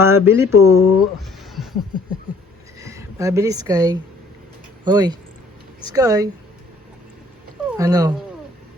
Pabili po. Pabili Sky. Hoy. Sky. Ano?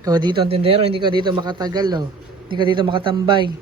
Ikaw dito ang tindero, hindi ka dito makatagal oh. Hindi ka dito makatambay.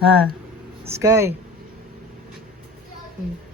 Ha? Sky.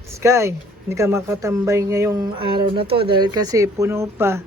Sky, hindi ka makatambay ngayong araw na to dahil kasi puno pa.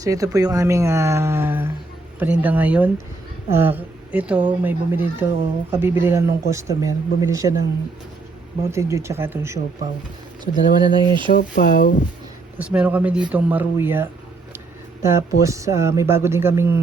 So ito po yung aming ah, paninda ngayon. Ah, ito, may bumili dito, oh, kabibili lang ng customer. Bumili siya ng Mountain Dew tsaka itong siopaw. So dalawa na lang yung siopaw. Tapos meron kami ditong maruya. Tapos ah, may bago din kaming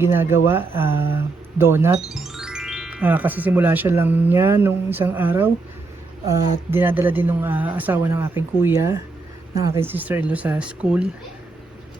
ginagawa, ah, donut. Ah, kasi simula siya lang niya nung isang araw. At dinadala din ng asawa ng aking kuya, ng aking sister-in-law sa school.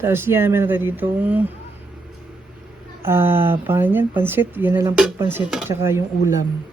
Tapos yan, meron tayo ditong ah paano yan? Pansit. Yan na lang po pansit at saka yung ulam.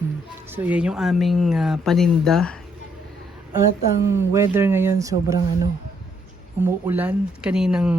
Hmm. So yan yung aming ah, paninda. At ang weather ngayon sobrang ano, umuulan. Kaninang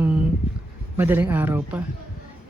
madaling araw pa.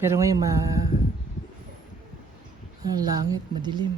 Pero ngayon ma ang langit, madilim.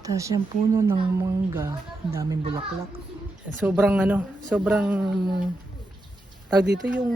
Tapos yung puno ng mangga, ang daming bulaklak. Sobrang ano, sobrang tawag dito yung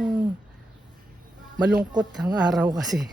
malungkot ang araw kasi.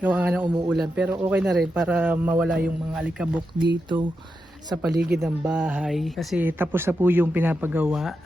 Gawa nga ng umuulan. Pero okay na rin para mawala yung mga alikabok dito sa paligid ng bahay. Kasi tapos na po yung pinapagawa.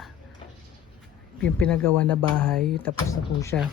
Yung pinagawa na bahay, tapos na po siya.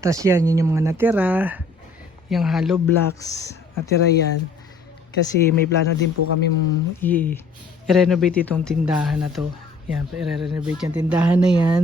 Tapos yan, yun yung mga natira. Yung hollow blocks, natira yan. Kasi may plano din po kami i-renovate itong tindahan na to. Yan, i-renovate yung tindahan na yan.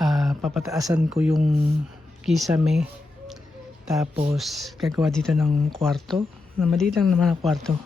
Ah, papataasan ko yung kisame. Tapos, gagawa dito ng kwarto. Na maliit lang naman ang kwarto.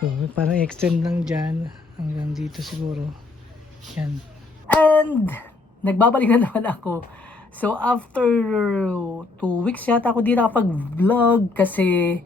So, parang extend lang dyan. Hanggang dito siguro. Yan. And, nagbabalik na naman ako. So, after two weeks yata ako di nakapag-vlog kasi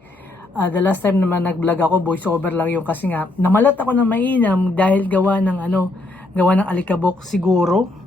ah, the last time naman nag-vlog ako, voice over lang yung kasi nga, namalat ako ng mainam dahil gawa ng ano, gawa ng alikabok siguro.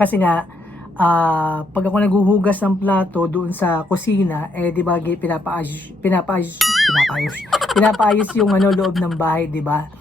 Kasi nga, ah, pag ako naghuhugas ng plato doon sa kusina, eh di ba pinapaayos, pinapaayos, pinapaayos, pinapaayos yung ano loob ng bahay, di ba?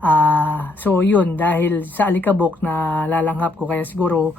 Ah, so yun, dahil sa alikabok na lalanghap ko, kaya siguro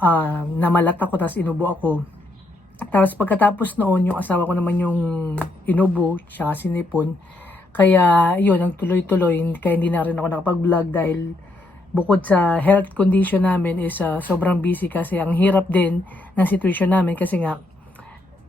ah, namalat ako, tapos inubo ako. Tapos pagkatapos noon, yung asawa ko naman yung inubo, tsaka sinipon. Kaya yun, ang tuloy-tuloy, kaya hindi na rin ako nakapag-vlog dahil bukod sa health condition namin is ah, sobrang busy kasi ang hirap din ng situation namin kasi nga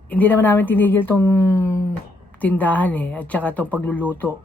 hindi naman namin tinigil tong tindahan eh at saka tong pagluluto.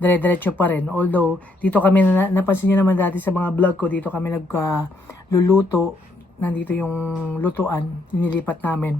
Dire-diretso pa rin. Although dito kami na, napansin niyo naman dati sa mga vlog ko dito kami nagluluto nandito yung lutuan nilipat namin.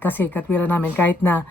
Kasi katwira namin kahit na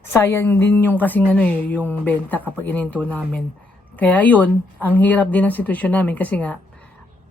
sayang din yung kasing ano eh yung benta kapag ininto namin kaya yun, ang hirap din ng sitwasyon namin kasi nga,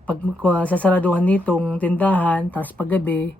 pag uh, sasaraduhan nitong tindahan, tapos paggabi,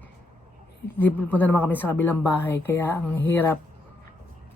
di punta naman kami sa kabilang bahay. Kaya ang hirap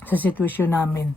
sa sitwasyon namin.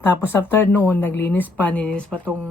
Tapos after noon, naglinis pa, nilinis pa tong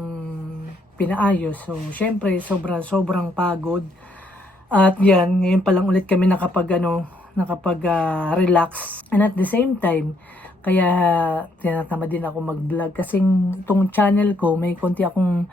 pinaayos. So, syempre, sobrang, sobrang pagod. At yan, ngayon pa lang ulit kami nakapag, ano, nakapag ah, relax. And at the same time, kaya tinatamad din ako mag-vlog. Kasi itong channel ko may konti akong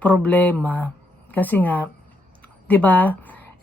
problema. Kasi nga 'di ba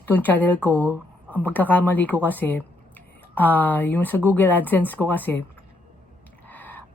itong channel ko ang pagkakamali ko kasi ah yung sa Google AdSense ko kasi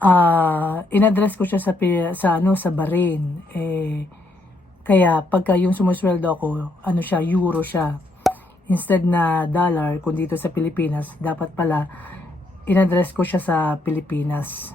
ah inaddress ko siya sa sa ano sa Bahrain. Eh kaya pagka yung sumusweldo ako ano siya euro siya. Instead na dollar kung dito sa Pilipinas dapat pala inaddress ko siya sa Pilipinas.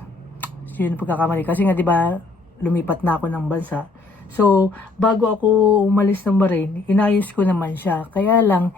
So, yun pagkakamali. Kasi nga, di ba, lumipat na ako ng bansa. So, bago ako umalis ng Bahrain, inayos ko naman siya. Kaya lang,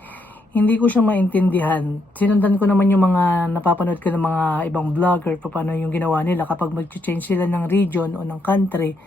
hindi ko siya maintindihan. Sinundan ko naman yung mga napapanood ko ng mga ibang vlogger, paano yung ginawa nila kapag mag-change sila ng region o ng country.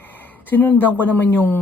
Sinundan ko naman yung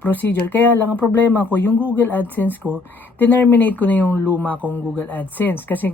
procedure. Kaya lang, ang problema ko, yung Google AdSense ko, terminate ko na yung luma kong Google AdSense. Kasi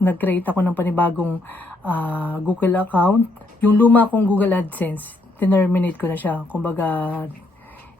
nag-create ako ng panibagong ah, Google account. Yung luma kong Google AdSense, terminate ko na siya. Kumbaga,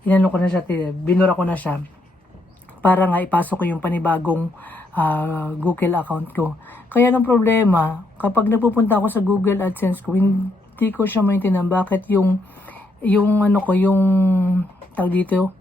inano ko na siya, binura ko na siya. para nga ipasok ko yung panibagong ah, Google account ko. Kaya ng problema, kapag nagpupunta ako sa Google AdSense ko, hindi ko siya maintindihan bakit yung yung ano ko, yung tag dito,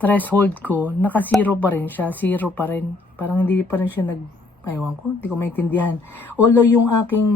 threshold ko, naka zero pa rin siya, zero pa rin. Parang hindi pa rin siya nag, aywan ko, hindi ko maintindihan. Although yung aking,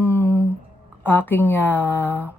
aking ah,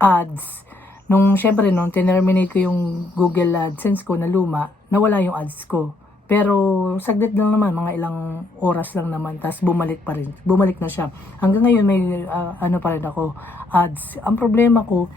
ads, nung syempre nung tinerminate ko yung Google AdSense ko na luma, nawala yung ads ko. Pero saglit lang naman, mga ilang oras lang naman, tapos bumalik pa rin. Bumalik na siya. Hanggang ngayon may ah, ano pa rin ako, ads. Ang problema ko,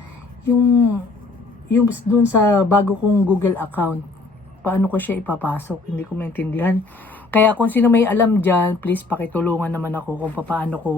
yung yung doon sa bago kong Google account, paano ko siya ipapasok? Hindi ko maintindihan. Kaya kung sino may alam dyan, please pakitulungan naman ako kung paano ko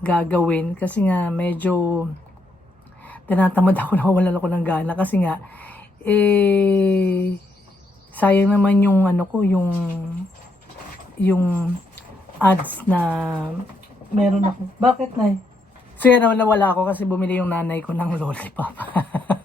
gagawin. Kasi nga medyo tinatamad ako na wala ako ng gana. Kasi nga, eh, sayang naman yung ano ko, yung yung ads na meron ako. Bakit na? So yan naman nawala ako kasi bumili yung nanay ko ng lollipop.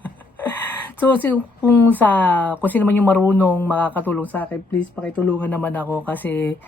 so si, kung sa kung sino man yung marunong makakatulong sa akin, please pakitulungan naman ako kasi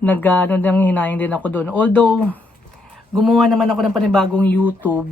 nag-ano nang hinayang din ako doon. Although gumawa naman ako ng panibagong YouTube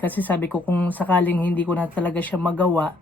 kasi sabi ko kung sakaling hindi ko na talaga siya magawa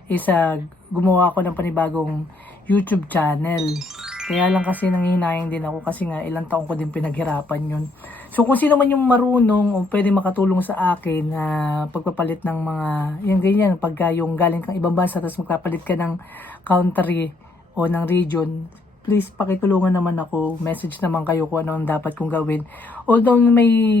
isa gumawa ako ng panibagong YouTube channel. Kaya lang kasi nanghihinayang din ako kasi nga ilang taong ko din pinaghirapan yun. So kung sino man yung marunong o pwede makatulong sa akin na pagpapalit ng mga, yung ganyan, pagka yung galing kang ibang bansa tapos magpapalit ka ng country o ng region, please pakitulungan naman ako. Message naman kayo kung ano ang dapat kong gawin. Although may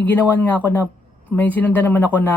ginawan nga ako na, may sinundan naman ako na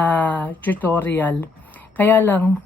tutorial. Kaya lang,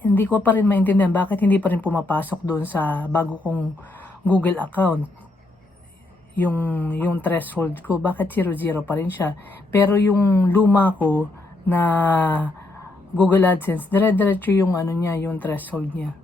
hindi ko pa rin maintindihan bakit hindi pa rin pumapasok doon sa bago kong Google account. Yung yung threshold ko bakit 00 pa rin siya? Pero yung luma ko na Google AdSense dire-diretso yung ano niya yung threshold niya.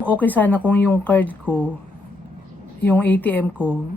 Okay sana kung yung card ko yung ATM ko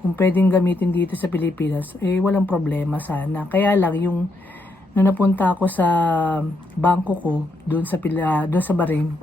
kung pwedeng gamitin dito sa Pilipinas eh walang problema sana. Kaya lang yung nung napunta ako sa bangko ko doon sa pila doon sa Bahrain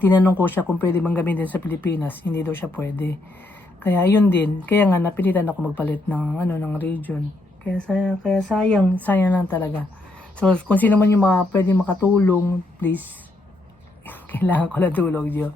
tinanong ko siya kung pwede bang gamitin sa Pilipinas hindi daw siya pwede. Kaya yun din kaya nga napilitan ako magpalit ng ano ng region kaya sayang kaya sayang sayang lang talaga. So kung sino man yung mga pwede makatulong please kailangan ko lang tulong nyo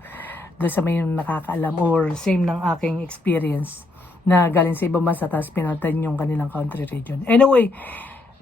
doon sa may nakakaalam or same ng aking experience na galing sa ibang bansa tapos pinalitan yung kanilang country region anyway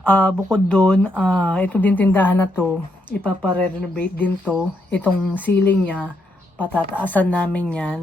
Ah, bukod doon, ah, ito din tindahan na to, ipapa-renovate din to. Itong ceiling niya, patataasan namin yan.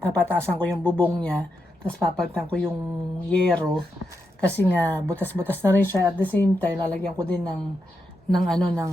Papataasan ko yung bubong niya, tapos papalitan ko yung yero. Kasi nga, butas-butas na rin siya. At the same time, lalagyan ko din ng, ng ano, ng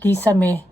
kisame.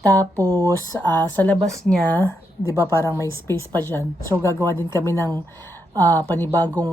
Tapos, ah, sa labas niya, di ba parang may space pa dyan. So, gagawa din kami ng ah, panibagong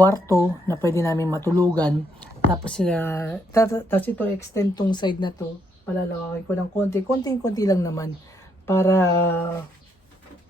kwarto na pwede namin matulugan. Tapos sila, ta- tapos ito extend tong side na to, palalawakin ko ng konti, konting-konti lang naman para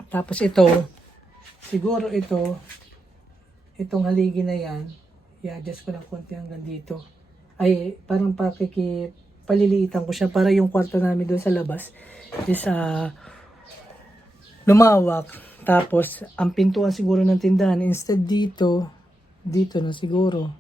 tapos ito, siguro ito, itong haligi na yan, i-adjust ko ng konti hanggang dito. Ay, parang pakiki, paliliitan ko siya para yung kwarto namin doon sa labas is ah, lumawak. Tapos, ang pintuan siguro ng tindahan, instead dito, dito na siguro.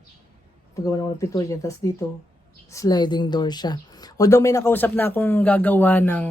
Paggawa na ng pintuan dyan, tapos dito, sliding door siya. Although may nakausap na akong gagawa ng,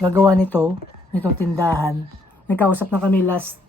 gagawa nito, nitong tindahan. Nagkausap na kami last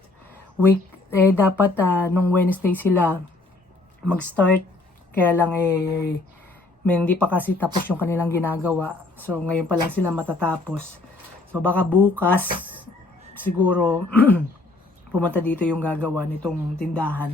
week. Eh, dapat ah, nung Wednesday sila mag-start. Kaya lang eh, may hindi pa kasi tapos yung kanilang ginagawa. So, ngayon pa lang sila matatapos. So, baka bukas, siguro, pumunta dito yung gagawa nitong tindahan.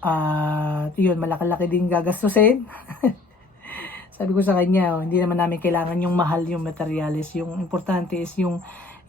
At yun, malaki-laki din gagastusin. Sabi ko sa kanya, oh, hindi naman namin kailangan yung mahal yung materials. Yung importante is yung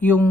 yung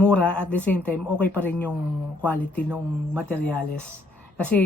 mura at the same time okay pa rin yung quality ng materials. Kasi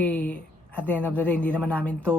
at the end of the day, hindi naman namin to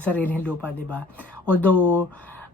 sariling lupa, di ba? Although,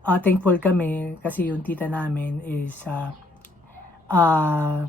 ah, thankful kami kasi yung tita namin is ah ah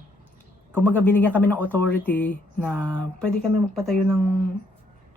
kumbaga binigyan kami ng authority na pwede kami magpatayo ng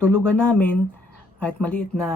tulugan namin kahit maliit na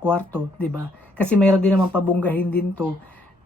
kwarto, 'di ba? Kasi mayroon din naman pabunggahin din 'to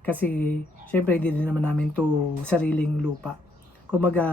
Kasi, syempre, hindi din naman namin to sariling lupa. Kumaga,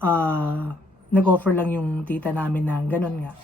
ah, nag-offer lang yung tita namin na ganun nga.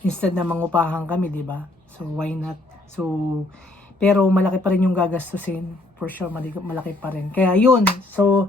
Instead na mangupahan kami, di ba? So, why not? So, pero malaki pa rin yung gagastusin. For sure, malaki, malaki pa rin. Kaya yun. So,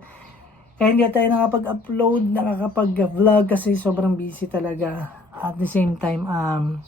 kaya hindi tayo nakapag-upload, nakakapag-vlog kasi sobrang busy talaga. At the same time, um,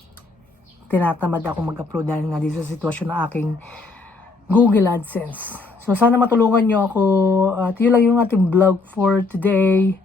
tinatamad ako mag-upload dahil nga dito sa sitwasyon ng aking Google AdSense. So sana matulungan nyo ako. At yun lang yung ating vlog for today.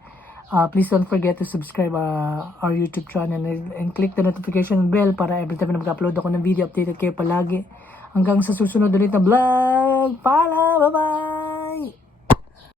Uh, please don't forget to subscribe uh, our YouTube channel and, and click the notification bell para every time na mag-upload ako ng video, updated kayo palagi. Hanggang sa susunod ulit na vlog. Pala! Bye-bye!